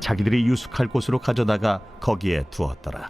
자기들이 유숙할 곳으로 가져다가 거기에 두었더라.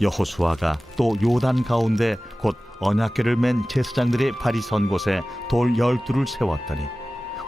여호수아가 또 요단 가운데 곧 언약궤를 맨 제사장들의 발이 선 곳에 돌 열두를 세웠더니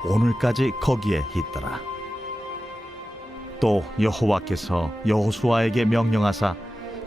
오늘까지 거기에 있더라. 또 여호와께서 여호수아에게 명령하사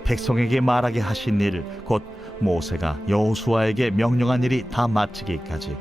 백성에게 말하게 하신 일 곧 모세가 여호수아에게 명령한 일이 다 마치기까지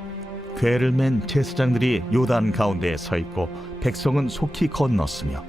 궤를 맨 제사장들이 요단 가운데에 서 있고 백성은 속히 건넜으며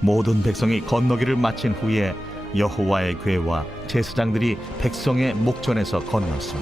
모든 백성이 건너기를 마친 후에 여호와의 궤와 제사장들이 백성의 목전에서 건넜으며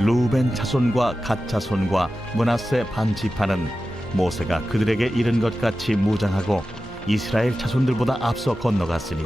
루벤 자손과 갓 자손과 문하세 반 지파는 모세가 그들에게 이른 것 같이 무장하고 이스라엘 자손들보다 앞서 건너갔으니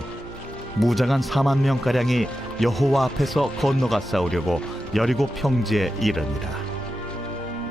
무장한 4만 명 가량이 여호와 앞에서 건너가 싸우려고 여리고 평지에 이르니라.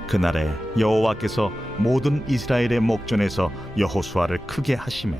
그날에 여호와께서 모든 이스라엘의 목전에서 여호수아를 크게 하심에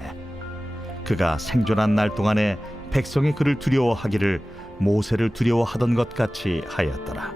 그가 생존한 날 동안에 백성이 그를 두려워하기를 모세를 두려워하던 것 같이 하였더라.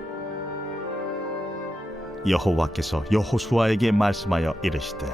여호와께서 여호수아에게 말씀하여 이르시되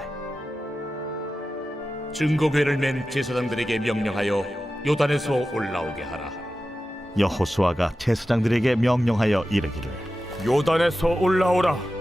증거궤를 맨 제사장들에게 명령하여 요단에서 올라오게 하라 여호수아가 제사장들에게 명령하여 이르기를 요단에서 올라오라.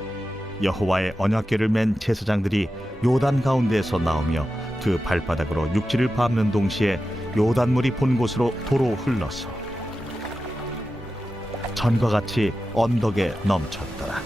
여호와의 언약궤를 맨 제사장들이 요단 가운데에서 나오며 그 발바닥으로 육지를 밟는 동시에 요단물이 본 곳으로 도로 흘러서 전과 같이 언덕에 넘쳤더라.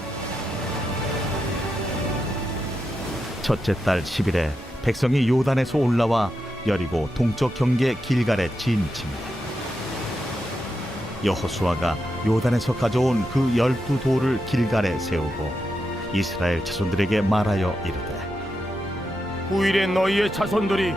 첫째 달 10일에 백성이 요단에서 올라와 여리고 동쪽 경계 길갈에 진침해 여호수아가 요단에서 가져온 그 열두 돌을 길갈에 세우고 이스라엘 자손들에게 말하여 이르되 후일에 너희의 자손들이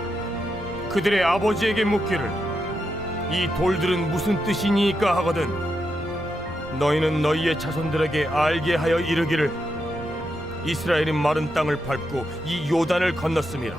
그들의 아버지에게 묻기를 이 돌들은 무슨 뜻이니까 하거든 너희는 너희의 자손들에게 알게 하여 이르기를 이스라엘이 마른 땅을 밟고 이 요단을 건넜음이라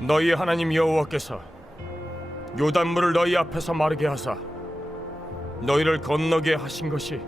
너희의 하나님 여호와께서 요단물을 너희 앞에서 마르게 하사 너희를 건너게 하신 것이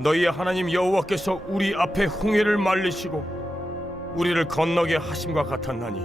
너희의 하나님 여호와께서 우리 앞에 홍해를 말리시고 우리를 건너게 하심과 같았나니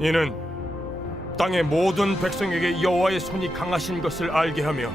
이는 땅의 모든 백성에게 여호와의 손이 강하신 것을 알게 하며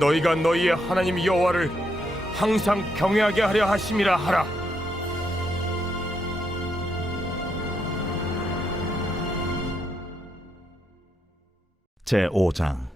너희가 너희의 하나님 여호와를 항상 경외하게 하려 하심이라 하라. 제 5장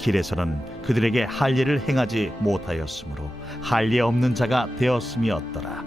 길에서는 그들에게 할례를 행하지 못하였으므로 할례 없는 자가 되었음이었더라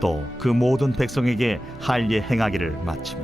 또 그 모든 백성에게 할례 행하기를 마침에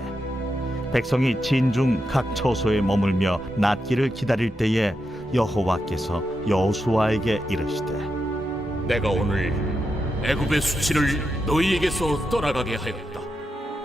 백성이 진중 각 처소에 머물며 낫기를 기다릴 때에 여호와께서 여호수아에게 이르시되 내가 오늘 애굽의 수치를 너희에게서 떠나가게 하였다.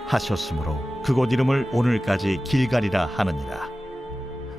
하셨으므로 그곳 이름을 오늘까지 길갈이라 하느니라.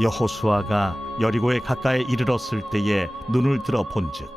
여호수아가 여리고에 가까이 이르렀을 때에 눈을 들어 본즉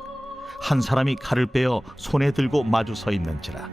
한 사람이 칼을 빼어 손에 들고 마주 서 있는지라.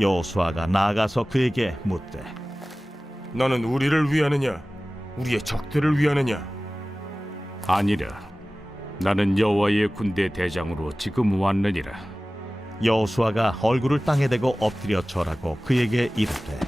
여호수아가 나아가서 그에게 묻되 너는 우리를 위하느냐? 우리의 적들을 위하느냐? 아니라 나는 여호와의 군대 대장으로 지금 왔느니라. 여호수아가 얼굴을 땅에 대고 엎드려 절하고 그에게 이르되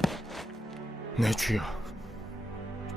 내 주여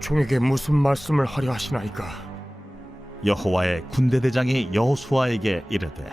종에게 무슨 말씀을 하려 하시나이까? 여호와의 군대 대장이 여호수아에게 이르되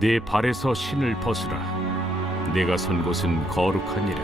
네 발에서 신을 벗으라. 내가 선 곳은 거룩하니라.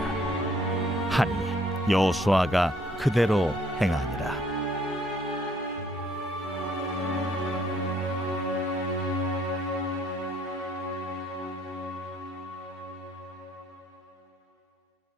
하니 여호수아가 그대로 행하니라.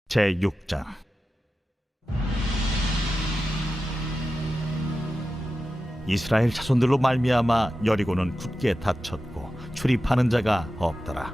제 6장 이스라엘 자손들로 말미암아 여리고는 굳게 닫혔고 출입하는 자가 없더라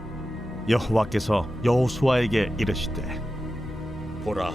여호와께서 여호수아에게 이르시되 보라,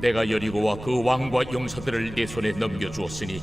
내가 여리고와 그 왕과 용사들을 내 손에 넘겨 주었으니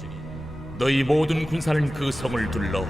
너희 모든 군사는 그 성을 둘러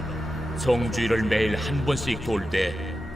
성주의를 매일 한 번씩 돌되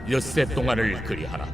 엿새 동안을 그리하라.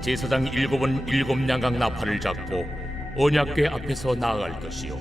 제사장 일곱은 일곱 양각 나팔을 잡고 언약궤 앞에서 나아갈 것이요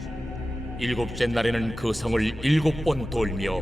일곱째 날에는 그 성을 일곱 번 돌며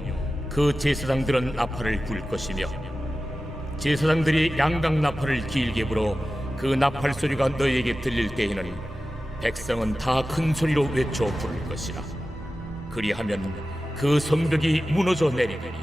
그 제사장들은 나팔을 불 것이며 제사장들이 양각 나팔을 길게 불어 그 나팔 소리가 너희에게 들릴 때에는 백성은 다 큰 소리로 외쳐 부를 것이라. 그리하면 그 성벽이 무너져 내리리니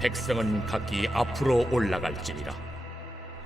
백성은 각기 앞으로 올라갈지니라.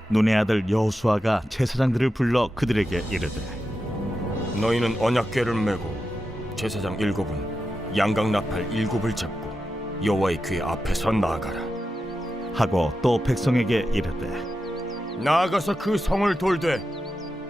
눈의 아들 여호수아가 제사장들을 불러 그들에게 이르되 너희는 언약궤를 메고 제사장 일곱은 양각 나팔 일곱을 잡고 여호와의 궤 앞에서 나아가라. 하고 또 백성에게 이르되 나아가서 그 성을 돌되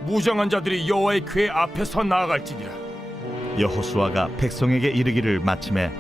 무장한 자들이 여호와의 궤 앞에서 나아갈지니라. 여호수아가 백성에게 이르기를 마침에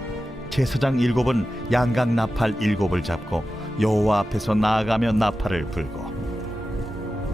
제사장 일곱은 양각 나팔 일곱을 잡고 여호와 앞에서 나아가며 나팔을 불고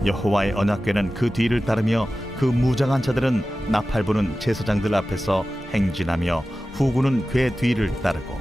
여호와의 언약궤는 그 뒤를 따르며 그 무장한 자들은 나팔 부는 제사장들 앞에서 행진하며 후구는 궤 뒤를 따르고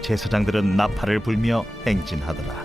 제사장들은 나팔을 불며 행진하더라.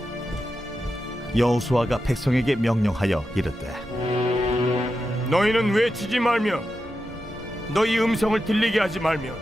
여호수아가 백성에게 명령하여 이르되 너희는 외치지 말며 너희 음성을 들리게 하지 말며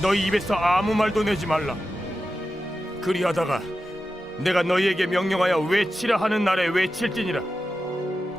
너희 입에서 아무 말도 내지 말라. 그리하다가 내가 너희에게 명령하여 외치라 하는 날에 외칠지니라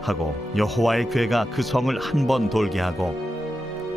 하고 여호와의 괴가 그 성을 한 번 돌게 하고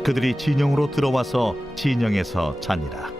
그들이 진영으로 들어와서 진영에서 자니라.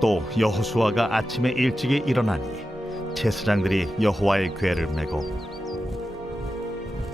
또 여호수아가 아침에 일찍이 일어나니 제사장들이 여호와의 괴를 메고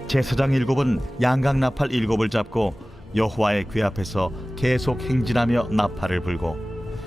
제사장 일곱은 양각 나팔 일곱을 잡고 여호와의 궤 앞에서 계속 행진하며 나팔을 불고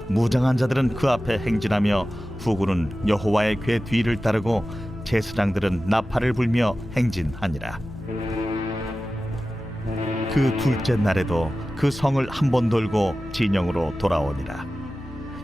무장한 자들은 그 앞에 행진하며 후군은 여호와의 궤 뒤를 따르고 제사장들은 나팔을 불며 행진하니라. 그 둘째 날에도 그 성을 한 번 돌고 진영으로 돌아오니라.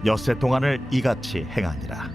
엿새 동안을 이같이 행하니라.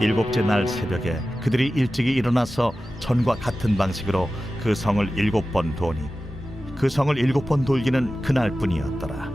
일곱째 날 새벽에 그들이 일찍이 일어나서 전과 같은 방식으로 그 성을 일곱 번 도니 그 성을 일곱 번 돌기는 그날뿐이었더라.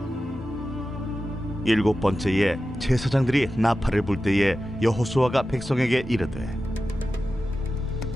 일곱 번째에 제사장들이 나팔을 불 때에 여호수아가 백성에게 이르되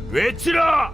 외치라!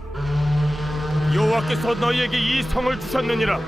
여호와께서 너희에게 이 성을 주셨느니라.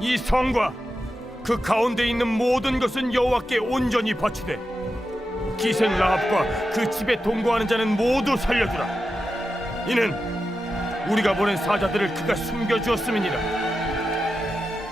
이 성과 그 가운데 있는 모든 것은 여호와께 온전히 바치되 기생 라합과 그 집에 동거하는 자는 모두 살려주라. 이는 우리가 보낸 사자들을 그가 숨겨주었음이니라.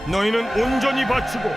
너희는 온전히 바치고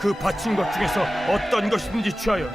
그 바친 것 중에서 어떤 것이든지 취하여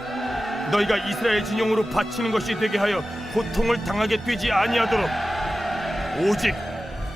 너희가 이스라엘 진영으로 바치는 것이 되게 하여 고통을 당하게 되지 아니하도록 오직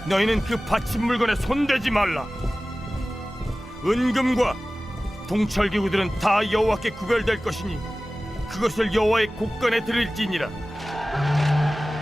너희는 그 바친 물건에 손대지 말라. 은금과 동철기구들은 다 여호와께 구별될 것이니 그것을 여호와의 곳간에 드릴지니라.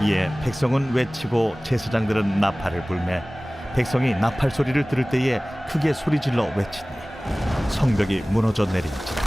이에 백성은 외치고 제사장들은 나팔을 불매 백성이 나팔 소리를 들을 때에 크게 소리질러 외치니 성벽이 무너져 내린지라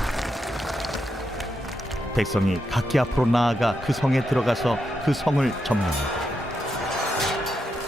백성이 각기 앞으로 나아가 그 성에 들어가서 그 성을 점령하고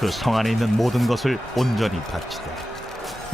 그 성 안에 있는 모든 것을 온전히 바치되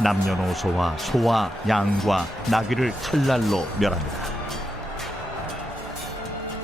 남녀노소와 소와 양과 나귀를 칼날로 멸합니다.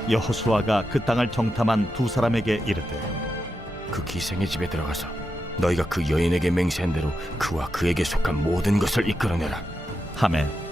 여호수아가 그 땅을 정탐한 두 사람에게 이르되 그 기생의 집에 들어가서 너희가 그 여인에게 맹세한 대로 그와 그에게 속한 모든 것을 이끌어내라. 함에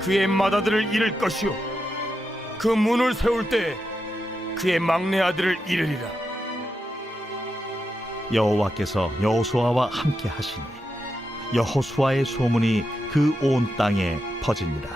그의 마다들을 잃을 것이요 그 문을 세울 때 그의 막내 아들을 잃으리라. 여호와께서 여호수아와 함께 하시니 여호수아의 소문이 그 온 땅에 퍼지니라.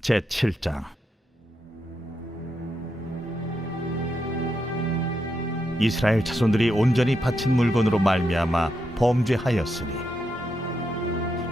제 7장 이스라엘 자손들이 온전히 바친 물건으로 말미암아 범죄하였으니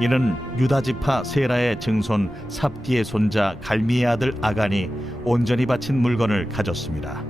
이는 유다 지파 세라의 증손 삽디의 손자 갈미의 아들 아간이 온전히 바친 물건을 가졌습니다.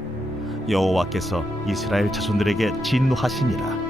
여호와께서 이스라엘 자손들에게 진노하시니라.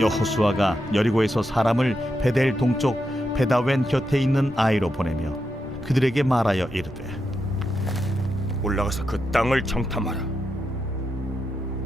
여호수아가 여리고에서 사람을 베델 동쪽 베다웬 곁에 있는 아이로 보내며 그들에게 말하여 이르되 올라가서 그 땅을 정탐하라.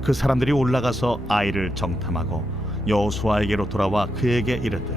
그 사람들이 올라가서 아이를 정탐하고 여호수아에게로 돌아와 그에게 이르되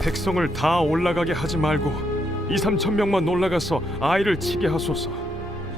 백성을 다 올라가게 하지 말고 이 삼천 명만 올라가서 아이를 치게 하소서.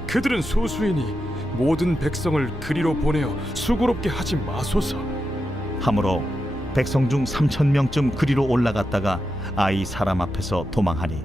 그들은 소수이니 모든 백성을 그리로 보내어 수고롭게 하지 마소서. 함으로 백성 중 삼천 명쯤 그리로 올라갔다가 아이 사람 앞에서 도망하니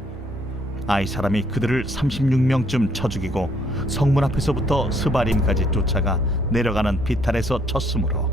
아이 사람이 그들을 삼십육 명쯤 쳐 죽이고 성문 앞에서부터 스바림까지 쫓아가 내려가는 비탈에서 쳤으므로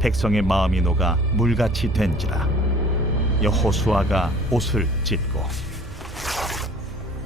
백성의 마음이 녹아 물같이 된지라. 여호수아가 옷을 찢고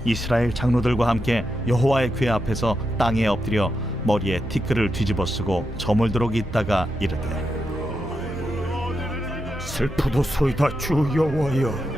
이스라엘 장로들과 함께 여호와의 궤 앞에서 땅에 엎드려 머리에 티끌을 뒤집어 쓰고 저물도록 있다가 이르되 슬프도 소이다 주 여호와여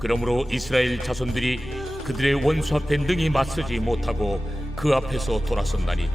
그러므로 이스라엘 자손들이 그들의 원수 앞에 능히 맞서지 못하고 그 앞에서 돌아섰나니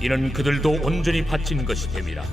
이는 그들도 온전히 바친 것이 됨이라.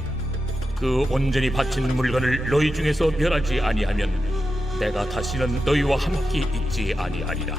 그 온전히 바친 물건을 너희 중에서 멸하지 아니하면 내가 다시는 너희와 함께 있지 아니하리라.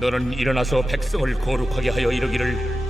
너는 일어나서 백성을 거룩하게 하여 이르기를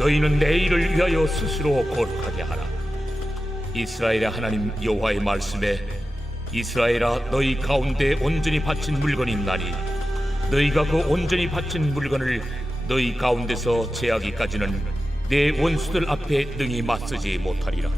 너희는 내 일을 위하여 스스로 거룩하게 하라. 이스라엘의 하나님 여호와의 말씀에 이스라엘아 너희 가운데 온전히 바친 물건이 있나니 너희가 그 온전히 바친 물건을 너희 가운데서 제하기까지는 내 원수들 앞에 능히 맞서지 못하리라.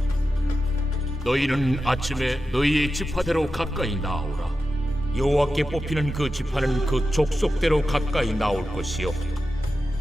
너희는 아침에 너희의 지파대로 가까이 나오라. 여호와께 뽑히는 그 지파는 그 족속대로 가까이 나올 것이요.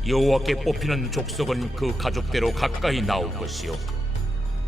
여호와께 뽑히는 족속은 그 가족대로 가까이 나올 것이요.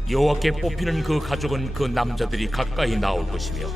여호와께 뽑히는 그 가족은 그 남자들이 가까이 나올 것이며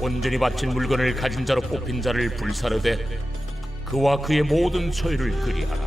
온전히 바친 물건을 가진 자로 뽑힌 자를 불사르되 그와 그의 모든 소유를 그리하라.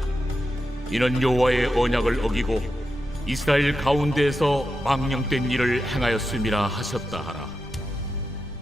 이는 여호와의 언약을 어기고 이스라엘 가운데에서 망령된 일을 행하였음이라 하셨다 하라.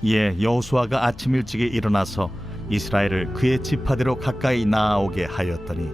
이에 여호수아가 아침 일찍이 일어나서 이스라엘을 그의 지파대로 가까이 나아오게 하였더니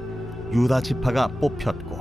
유다 지파가 뽑혔고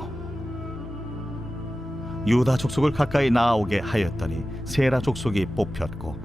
유다 족속을 가까이 나아오게 하였더니 세라 족속이 뽑혔고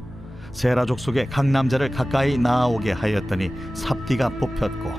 세라 족속의 각 남자를 가까이 나아오게 하였더니 삽디가 뽑혔고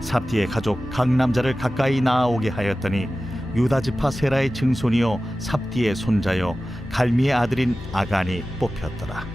삽디의 가족 각 남자를 가까이 나아오게 하였더니 유다 지파 세라의 증손이요 삽디의 손자요 갈미의 아들인 아간이 뽑혔더라.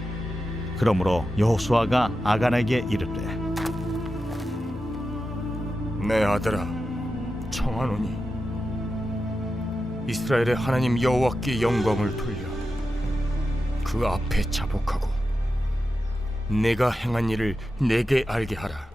그러므로 여호수아가 아간에게 이르되 내 아들아, 청하노니 이스라엘의 하나님 여호와께 영광을 돌려 그 앞에 자복하고 내가 행한 일을 내게 알게 하라.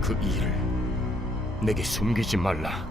그 일을 내게 숨기지 말라.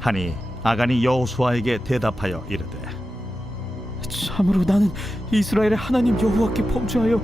하니 아간이 여호수아에게 대답하여 이르되 참으로 나는 이스라엘의 하나님 여호와께 범죄하여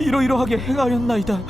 이러이러하게 행하였나이다.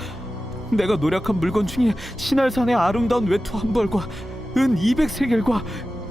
내가 노력한 물건 중에 신할산의 아름다운 외투 한 벌과 은 200세겔과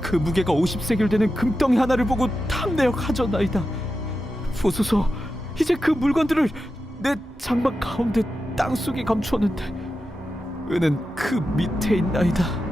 그 무게가 50세겔 되는 금덩이 하나를 보고 탐내어 가져나이다. 보소서, 이제 그 물건들을 내 장막 가운데 땅 속에 감추었는데 은은 그 밑에 있나이다.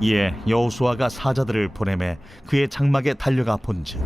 이에 여호수아가 사자들을 보내매 그의 장막에 달려가 본즉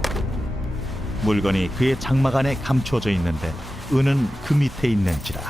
물건이 그의 장막 안에 감추어져 있는데 은은 그 밑에 있는지라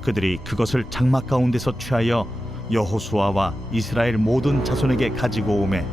그들이 그것을 장막 가운데서 취하여 여호수아와 이스라엘 모든 자손에게 가지고 오매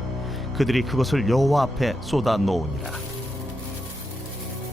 그들이 그것을 여호와 앞에 쏟아 놓으니라.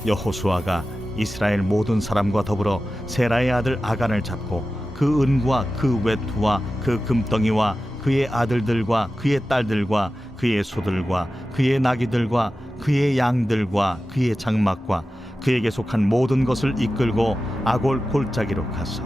여호수아가 이스라엘 모든 사람과 더불어 세라의 아들 아간을 잡고 그 은과 그 외투와 그 금덩이와 그의 아들들과 그의 딸들과 그의 소들과 그의 나귀들과 그의 양들과 그의 장막과 그에게 속한 모든 것을 이끌고 아골 골짜기로 가서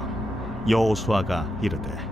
여호수아가 이르되